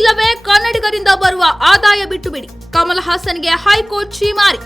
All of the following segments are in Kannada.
ಇಲ್ಲವೇ ಕನ್ನಡಿಗರಿಂದ ಬರುವ ಆದಾಯ ಬಿಟ್ಟು ಬಿಡಿ ಕಮಲ್ ಹಾಸನ್ಗೆ ಹೈಕೋರ್ಟ್ ಛೀಮಾರಿ.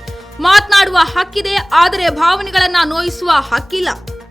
ಮಾತನಾಡುವ ಹಕ್ಕಿದೆ, ಆದರೆ ಭಾವನೆಗಳನ್ನ ನೋಯಿಸುವ ಹಕ್ಕಿಲ್ಲ.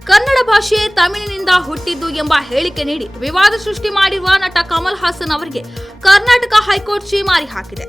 ಕನ್ನಡ ಭಾಷೆ ತಮಿಳಿನಿಂದ ಹುಟ್ಟಿದ್ದು ಎಂಬ ಹೇಳಿಕೆ ನೀಡಿ ವಿವಾದ ಸೃಷ್ಟಿ ಮಾಡಿರುವ ನಟ ಕಮಲ್ ಹಾಸನ್ ಅವರಿಗೆ ಕರ್ನಾಟಕ ಹೈಕೋರ್ಟ್ ಛೀಮಾರಿ ಹಾಕಿದೆ.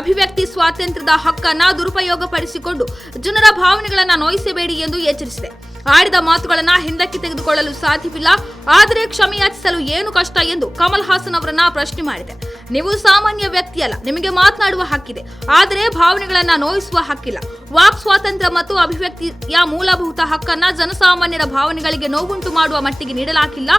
ಅಭಿವ್ಯಕ್ತಿ ಸ್ವಾತಂತ್ರ್ಯದ ಹಕ್ಕನ್ನ ದುರುಪಯೋಗಪಡಿಸಿಕೊಂಡು ಜನರ ಭಾವನೆಗಳನ್ನ ನೋಯಿಸಬೇಡಿ ಎಂದು ಎಚ್ಚರಿಸಿದೆ. ಆಡಿದ ಮಾತುಗಳನ್ನ ಹಿಂದಕ್ಕೆ ತೆಗೆದುಕೊಳ್ಳಲು ಸಾಧ್ಯವಿಲ್ಲ. ಆದರೆ ಕ್ಷಮೆಯಾಚಿಸಲು ಏನು ಕಷ್ಟ ಎಂದು ಕಮಲ್ ಹಾಸನ್ ಅವರನ್ನ ಪ್ರಶ್ನೆ ಮಾಡಿದೆ. ನೀವು ಸಾಮಾನ್ಯ ವ್ಯಕ್ತಿಯಲ್ಲ ನಿಮಗೆ ಮಾತನಾಡುವ ಹಕ್ಕಿದೆ. ಆದರೆ ಭಾವನೆಗಳನ್ನ ನೋಯಿಸುವ ಹಕ್ಕಿಲ್ಲ. ವಾಕ್ ಸ್ವಾತಂತ್ರ್ಯ ಮತ್ತು ಅಭಿವ್ಯಕ್ತಿಯ ಮೂಲಭೂತ ಹಕ್ಕನ್ನ ಜನಸಾಮಾನ್ಯರ ಭಾವನೆಗಳಿಗೆ ನೋವುಂಟು ಮಾಡುವ ಮಟ್ಟಿಗೆ ನೀಡಲಾಗಿಲ್ಲ.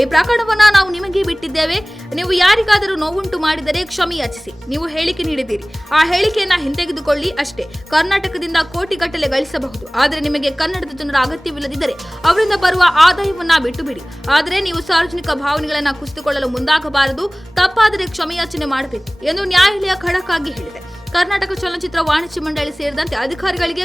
ಈ ಪ್ರಕರಣವನ್ನ ನಾವು ನಿಮಗೆ ಬಿಟ್ಟಿದ್ದೇವೆ. ನೀವು ಯಾರಿಗಾದರೂ ನೋವುಂಟು ಮಾಡಿದರೆ ಕ್ಷಮೆ ಯಾಚಿಸಿ. ನೀವು ಹೇಳಿಕೆ ನೀಡಿದ್ದೀರಿ. ಆ ಹೇಳಿಕೆಯನ್ನ ಹಿಂತೆಗೆದುಕೊಳ್ಳಿ ಅಷ್ಟೇ. ಕರ್ನಾಟಕದಿಂದ ಕೋಟಿಗಟ್ಟಲೆ ಗಳಿಸಬಹುದು. ಆದರೆ ನಿಮಗೆ ಕನ್ನಡದ ಜನರ ಅಗತ್ಯವಿಲ್ಲದಿದ್ದರೆ ಅವರಿಂದ ಬರುವ ಆದಾಯವನ್ನ ಬಿಟ್ಟು ಬಿಡಿ ಆದರೆ ನೀವು ಸಾರ್ವಜನಿಕ ಭಾವನೆಗಳನ್ನ ಕುಸಿದುಕೊಳ್ಳಲು ಮುಂದಾಗಬಾರದು. ತಪ್ಪಾದರೆ ಕ್ಷಮೆಯಾಚನೆ ಮಾಡಬೇಕು ಎಂದು ನ್ಯಾಯಾಲಯ ಖಡಕ್ ಆಗಿ ಹೇಳಿದೆ. ಕರ್ನಾಟಕ ಚಲನಚಿತ್ರ ವಾಣಿಜ್ಯ ಮಂಡಳಿ ಸೇರಿದಂತೆ ಅಧಿಕಾರಿಗಳಿಗೆ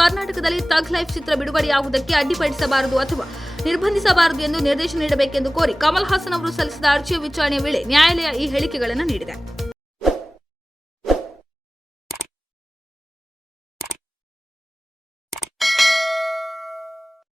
ಕರ್ನಾಟಕದಲ್ಲಿ ತಗ್ ಲೈಫ್ ಚಿತ್ರ ಬಿಡುಗಡೆಯಾಗುವುದಕ್ಕೆ ಅಡ್ಡಿಪಡಿಸಬಾರದು ಅಥವಾ ನಿರ್ಬಂಧಿಸಬಾರದು ಎಂದು ನಿರ್ದೇಶನ ನೀಡಬೇಕೆಂದು ಕೋರಿ ಕಮಲ್ ಹಾಸನ್ ಅವರು ಸಲ್ಲಿಸಿದ ಅರ್ಜಿಯ ವಿಚಾರಣೆಯ ವೇಳೆ ನ್ಯಾಯಾಲಯ ಈ ಹೇಳಿಕೆಗಳನ್ನು ನೀಡಿದೆ.